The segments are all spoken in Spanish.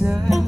time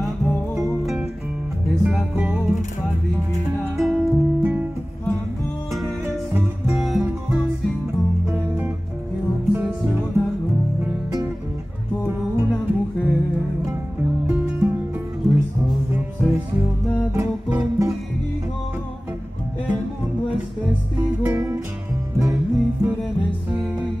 frenesí.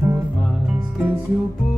Por más que se oponga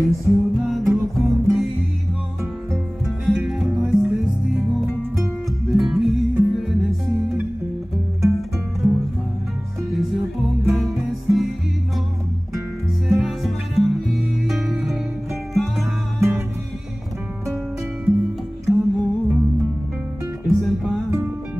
obsesionado contigo, el mundo es testigo de mi frenesí. Por más que se oponga el destino, serás para mí, para mí. Amor es el pan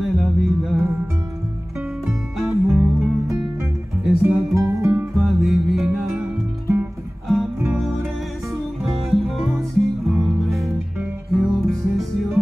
de la vida, amor es la veces you.